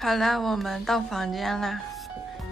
好了，我们到房间啦，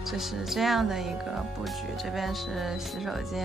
就是这样的一个布局。这边是洗手间，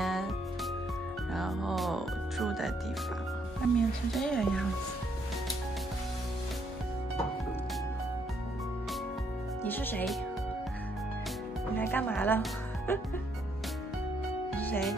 然后住的地方，外面是这个样子。你是谁？你来干嘛了？你是谁？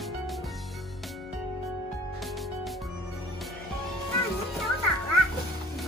那你手倒了。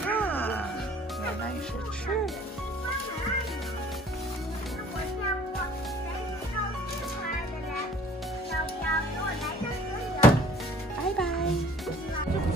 啊，原来是吃的。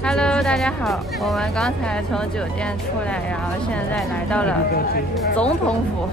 Hello，大家好，我们刚才从酒店出来，然后现在来到了总统府。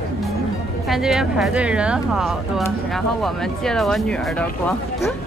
看这边排队人好多，然后我们借了我女儿的光，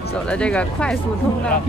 走了这个快速通道。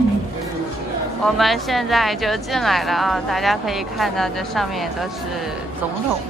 我们现在就进来了啊！大家可以看到，这上面都是总统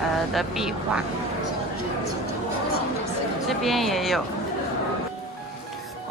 呃的壁画，这边也有。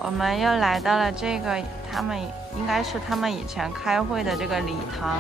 我们又来到了这个，他们应该是他们以前开会的这个礼堂。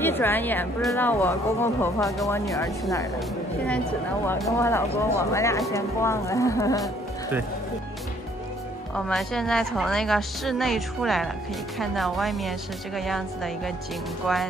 一转眼，不知道我公公婆婆跟我女儿去哪儿了。现在只能我跟我老公，我们俩先逛了。对。我们现在从那个室内出来了，可以看到外面是这个样子的一个景观。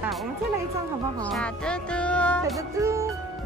啊，我们再来一张好不好？小嘟嘟，小嘟嘟，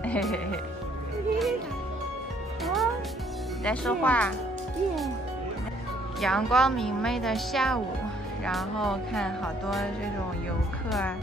嘿嘿嘿。在说话？阳光明媚的下午，然后看好多这种游客啊，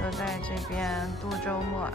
都在这边度周末。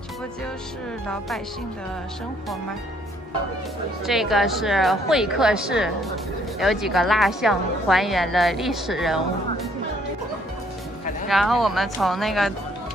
这不就是老百姓的生活吗？这个是会客室，有几个蜡像还原了历史人物。然后我们从那个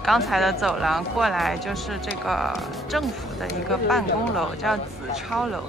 刚才的走廊过来，就是这个政府的一个办公楼，叫子超楼。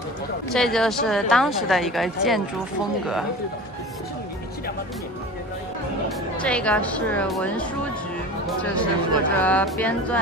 这就是当时的一个建筑风格。这个是文书局，这是负责编撰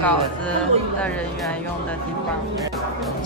稿子的人员用的地方。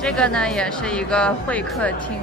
这个呢也是一个会客厅，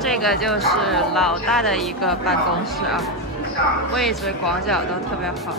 这个就是老大的一个办公室啊，位置广角都特别好。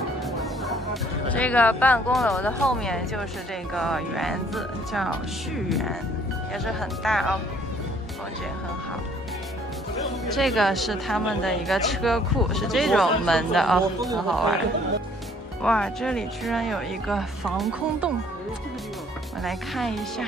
这个办公楼的后面就是这个园子，叫旭园，也是很大哦，风景很好。这个是他们的一个车库，是这种门的哦，很好玩。哇，这里居然有一个防空洞，我来看一下。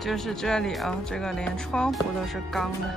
就是这里啊，这个连窗户都是钢的。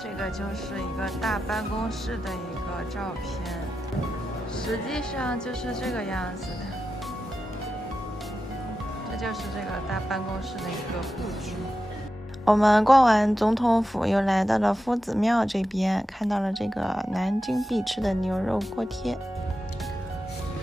这个就是一个大办公室的一个照片，实际上就是这个样子的。这就是这个大办公室的一个布局。我们逛完总统府，又来到了夫子庙这边，看到了这个南京必吃的牛肉锅贴。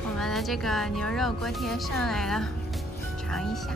我们的这个牛肉锅贴上来了，尝一下。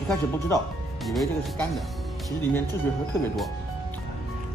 一开始不知道，以为这个是干的，其实里面汁水还特别多。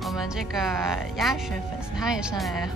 我们这个鸭血粉丝汤也上来了，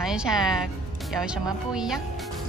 尝一下有什么不一样？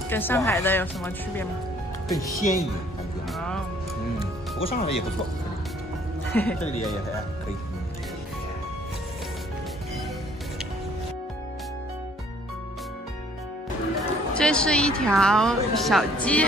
跟上海的有什么区别吗？更鲜一点，感觉。哦，嗯，不过上海的也不错，这里也也还可以。这是一条小街，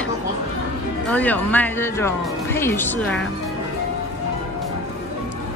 都有卖这种配饰啊。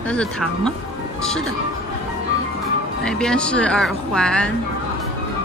这是糖吗？吃的。那边是耳环，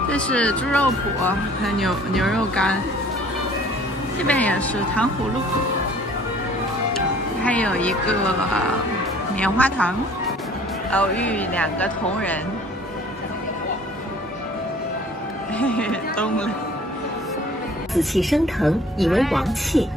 这是猪肉脯和牛牛肉干。这边也是糖葫芦，还有一个棉花糖。偶遇两个同仁，嘿嘿，懂了。紫气升腾，以为王气，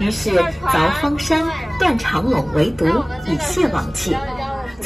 于是凿方山，断长垄为毒，以泄王气。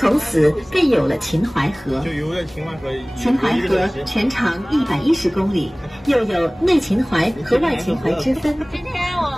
从此便有了秦淮河。就秦淮河。秦淮河全长一百一十公里，又有内秦淮和外秦淮之分。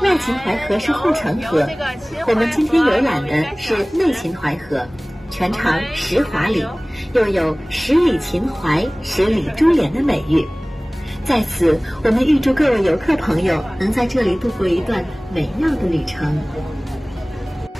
外秦淮河是护城河，我们今天游览的是内秦淮河，全长十华里，又有十里秦淮、十里珠帘的美誉。在此，我们预祝各位游客朋友能在这里度过一段美妙的旅程。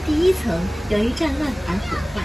第一层由于战乱而毁坏，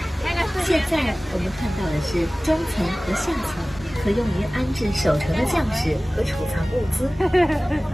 现在我们看到的是中层和下层。可用于安置守城的将士和储藏物资。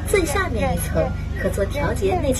最下面一层可做调节内勤。